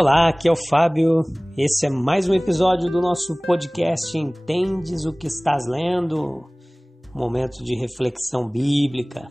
Olá, aqui é o Fábio. Esse é mais um episódio do nosso podcast Entendes o que estás lendo? Momento de reflexão bíblica.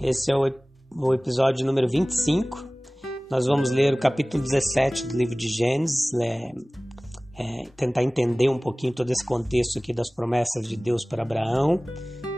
Esse é o, o episódio número 25. Nós vamos ler o capítulo 17 do livro de Gênesis, é, é, tentar entender um pouquinho todo esse contexto aqui das promessas de Deus para Abraão.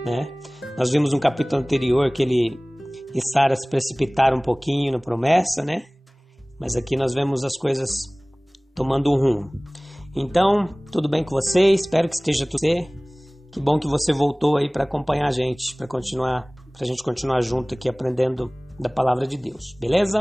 Né? Nós vimos no capítulo anterior que ele e Sara se precipitaram um pouquinho na promessa, né? Mas aqui nós vemos as coisas tomando um rumo. Então, tudo bem com você? Espero que esteja tudo bem. Que bom que você voltou aí para acompanhar a gente, para continuar, para a gente continuar junto aqui aprendendo da palavra de Deus, beleza?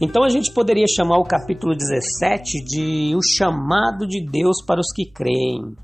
Então a gente poderia chamar o capítulo 17 de o chamado de Deus para os que creem,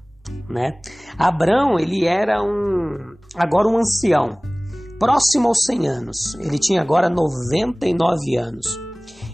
né? Abraão, ele era um agora um ancião, próximo aos 100 anos. Ele tinha agora 99 anos.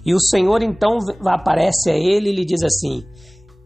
E o Senhor então aparece a ele e lhe diz assim: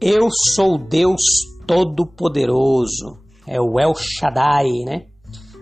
Eu sou Deus Todo-Poderoso. É o El Shaddai, né?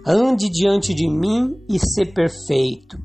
Ande diante de mim e ser perfeito.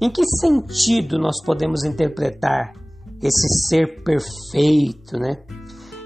Em que sentido nós podemos interpretar esse ser perfeito, né?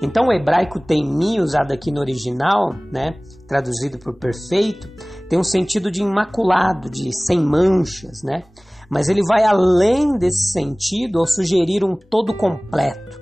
Então o hebraico tem mi, usado aqui no original, né? Traduzido por perfeito, tem um sentido de imaculado, de sem manchas, né? Mas ele vai além desse sentido ao sugerir um todo completo.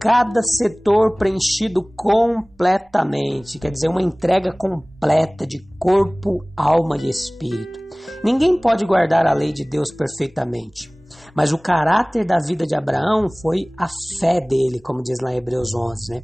Cada setor preenchido completamente, quer dizer, uma entrega completa de corpo, alma e espírito. Ninguém pode guardar a lei de Deus perfeitamente, mas o caráter da vida de Abraão foi a fé dele, como diz lá em Hebreus 11, né?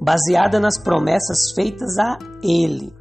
baseada nas promessas feitas a ele.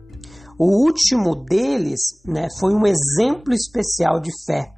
O último deles né, foi um exemplo especial de fé.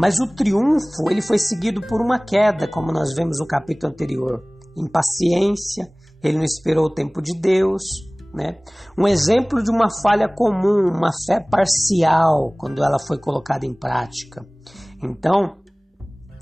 Mas o triunfo ele foi seguido por uma queda, como nós vemos no capítulo anterior. Impaciência, ele não esperou o tempo de Deus. Né? Um exemplo de uma falha comum, uma fé parcial, quando ela foi colocada em prática. Então,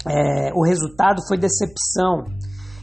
é, o resultado foi decepção.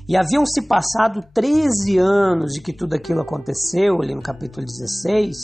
E haviam se passado 13 anos de que tudo aquilo aconteceu, ali no capítulo 16,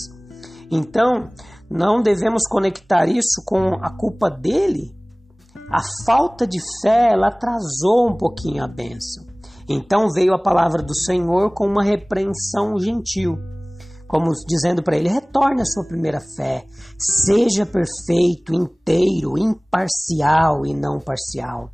então, não devemos conectar isso com a culpa dele. A falta de fé, ela atrasou um pouquinho a bênção. Então veio a palavra do Senhor com uma repreensão gentil, como dizendo para ele: retorne à sua primeira fé, seja perfeito, inteiro, imparcial e não parcial.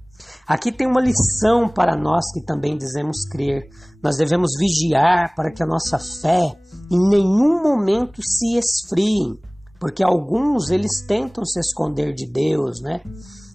Aqui tem uma lição para nós que também dizemos crer. Nós devemos vigiar para que a nossa fé em nenhum momento se esfrie, porque alguns eles tentam se esconder de Deus, né?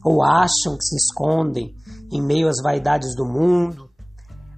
Ou acham que se escondem em meio às vaidades do mundo.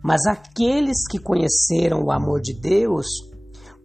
Mas aqueles que conheceram o amor de Deus,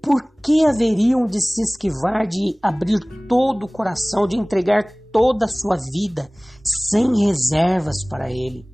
por que haveriam de se esquivar de abrir todo o coração, de entregar toda a sua vida sem reservas para Ele?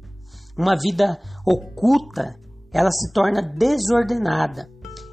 Uma vida oculta, ela se torna desordenada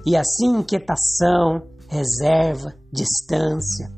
e assim inquietação, reserva, distância.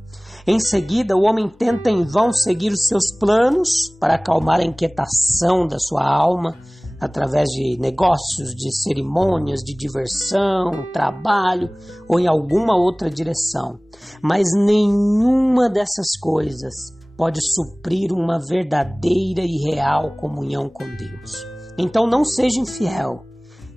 Em seguida, o homem tenta em vão seguir os seus planos para acalmar a inquietação da sua alma através de negócios, de cerimônias, de diversão, trabalho ou em alguma outra direção. Mas nenhuma dessas coisas pode suprir uma verdadeira e real comunhão com Deus. Então não seja infiel.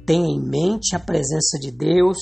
Tenha em mente a presença de Deus,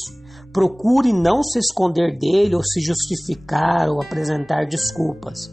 procure não se esconder dele ou se justificar ou apresentar desculpas.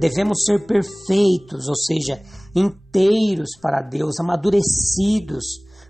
Devemos ser perfeitos, ou seja, inteiros para Deus, amadurecidos,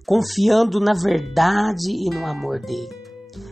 confiando na verdade e no amor dele.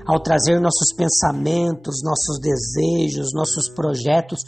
Ao trazer nossos pensamentos, nossos desejos, nossos projetos,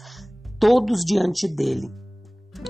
todos diante dele.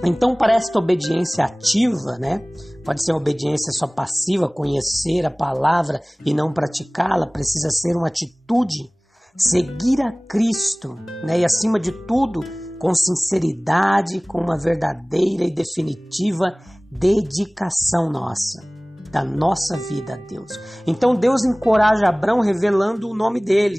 Então, para esta obediência ativa, né? Pode ser obediência só passiva, conhecer a palavra e não praticá-la, precisa ser uma atitude seguir a Cristo, né? E acima de tudo, com sinceridade, com uma verdadeira e definitiva dedicação nossa, da nossa vida a Deus. Então Deus encoraja Abraão revelando o nome dele,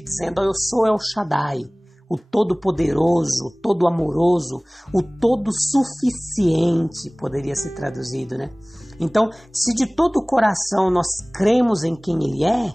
dizendo: Eu sou El Shaddai, o Todo-Poderoso, o Todo-Amoroso, o Todo-Suficiente, poderia ser traduzido, né? Então, se de todo o coração nós cremos em quem Ele é,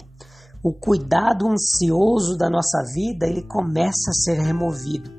o cuidado ansioso da nossa vida ele começa a ser removido.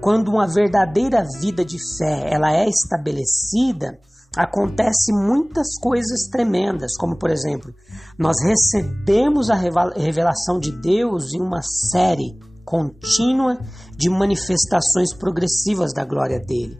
Quando uma verdadeira vida de fé ela é estabelecida, acontece muitas coisas tremendas, como por exemplo, nós recebemos a revelação de Deus em uma série contínua de manifestações progressivas da glória dele.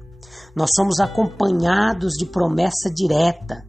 Nós somos acompanhados de promessa direta,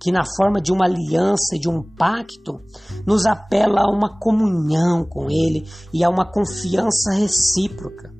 que na forma de uma aliança e de um pacto nos apela a uma comunhão com ele e a uma confiança recíproca.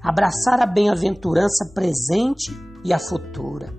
Abraçar a bem-aventurança presente e a futura.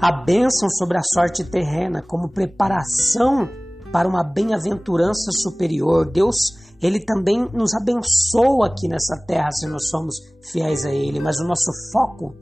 A bênção sobre a sorte terrena como preparação para uma bem-aventurança superior. Deus, ele também nos abençoa aqui nessa terra se nós somos fiéis a ele, mas o nosso foco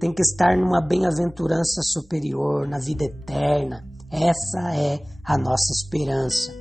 tem que estar numa bem-aventurança superior, na vida eterna. Essa é a nossa esperança.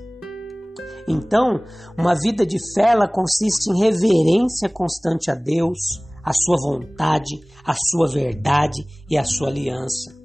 Então, uma vida de fé ela consiste em reverência constante a Deus, a sua vontade, a sua verdade e a sua aliança.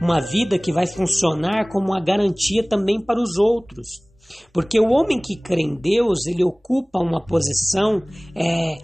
Uma vida que vai funcionar como uma garantia também para os outros. Porque o homem que crê em Deus, ele ocupa uma posição é,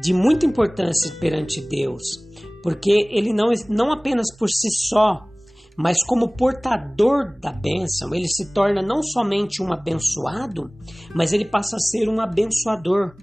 de muita importância perante Deus porque ele não, não apenas por si só, mas como portador da bênção, ele se torna não somente um abençoado, mas ele passa a ser um abençoador.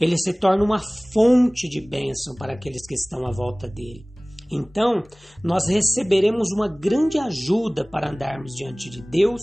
Ele se torna uma fonte de bênção para aqueles que estão à volta dele. Então, nós receberemos uma grande ajuda para andarmos diante de Deus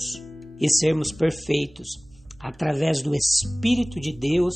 e sermos perfeitos através do Espírito de Deus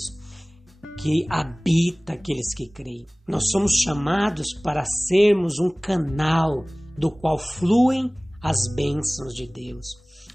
que habita aqueles que creem. Nós somos chamados para sermos um canal do qual fluem as bênçãos de Deus.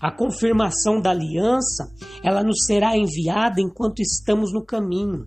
A confirmação da aliança, ela nos será enviada enquanto estamos no caminho.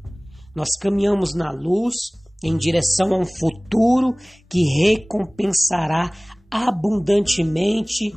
Nós caminhamos na luz em direção a um futuro que recompensará abundantemente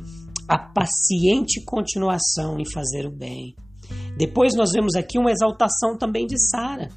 a paciente continuação em fazer o bem. Depois nós vemos aqui uma exaltação também de Sara.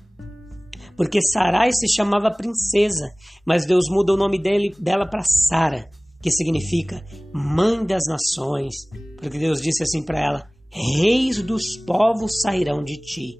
Porque Sarai se chamava princesa, mas Deus muda o nome dele, dela para Sara, que significa mãe das nações. Porque Deus disse assim para ela: Reis dos povos sairão de ti.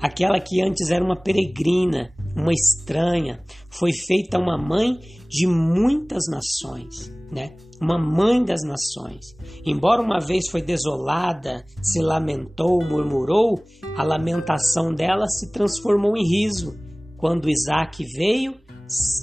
Aquela que antes era uma peregrina, uma estranha, foi feita uma mãe de muitas nações, né? Uma mãe das nações. Embora uma vez foi desolada, se lamentou, murmurou, a lamentação dela se transformou em riso quando Isaac veio,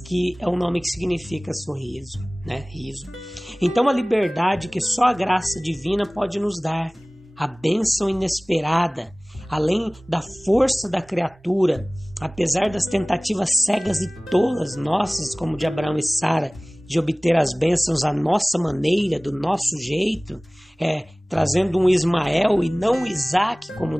que é um nome que significa sorriso, né? Riso. Então a liberdade que só a graça divina pode nos dar, a bênção inesperada, além da força da criatura, apesar das tentativas cegas e tolas nossas, como de Abraão e Sara, de obter as bênçãos à nossa maneira, do nosso jeito, é, trazendo um Ismael e não um Isaac como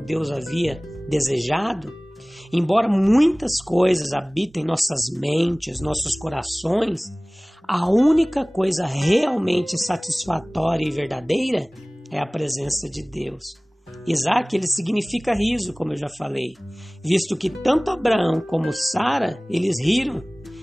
Deus havia desejado, embora muitas coisas habitem nossas mentes, nossos corações, a única coisa realmente satisfatória e verdadeira é a presença de Deus. Isaac ele significa riso, como eu já falei, visto que tanto Abraão como Sara eles riram,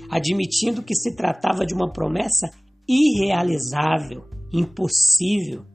admitindo que se tratava de uma promessa irrealizável, impossível.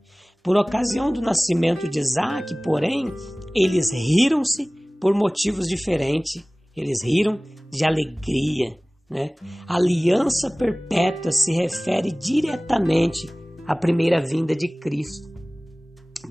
Por ocasião do nascimento de Isaac, porém, eles riram-se por motivos diferentes. Eles riram de alegria. Né? aliança perpétua se refere diretamente à primeira vinda de Cristo.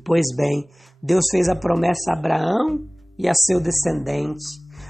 Pois bem, Deus fez a promessa a Abraão e a seu descendente.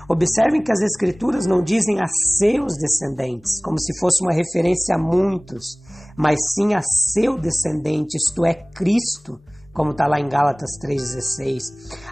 Observem que as Escrituras não dizem a seus descendentes, como se fosse uma referência a muitos, mas sim a seu descendente, isto é, Cristo, como está lá em Gálatas 3,16.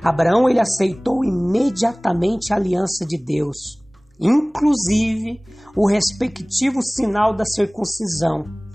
Abraão ele aceitou imediatamente a aliança de Deus, inclusive o respectivo sinal da circuncisão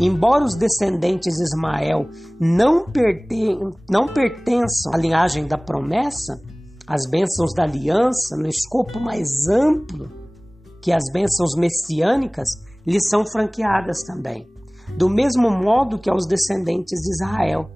Embora os descendentes de Ismael não, perten não pertençam à linhagem da promessa, as bênçãos da aliança, no escopo mais amplo que as bênçãos messiânicas, lhes são franqueadas também. Do mesmo modo que aos descendentes de Israel.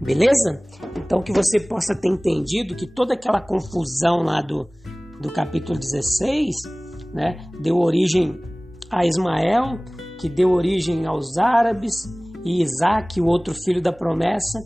Beleza? Então que você possa ter entendido que toda aquela confusão lá do, do capítulo 16 né, deu origem a Ismael, que deu origem aos árabes, e Isaac, o outro filho da promessa,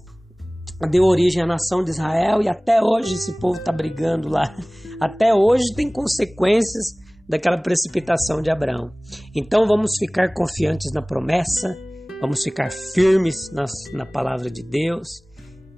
deu origem à nação de Israel, e até hoje esse povo está brigando lá. Até hoje tem consequências daquela precipitação de Abraão. Então vamos ficar confiantes na promessa, vamos ficar firmes na, na palavra de Deus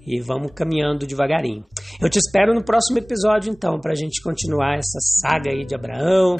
e vamos caminhando devagarinho. Eu te espero no próximo episódio, então, para a gente continuar essa saga aí de Abraão.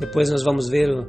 Depois nós vamos ver o,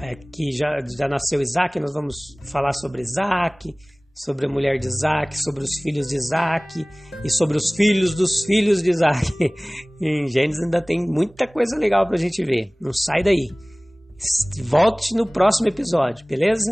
é, que já, já nasceu Isaac, nós vamos falar sobre Isaac, sobre a mulher de Isaac, sobre os filhos de Isaac e sobre os filhos dos filhos de Isaac. em Gênesis ainda tem muita coisa legal para a gente ver. Não sai daí. Volte no próximo episódio, beleza?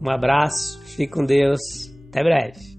Um abraço, fique com Deus, até breve.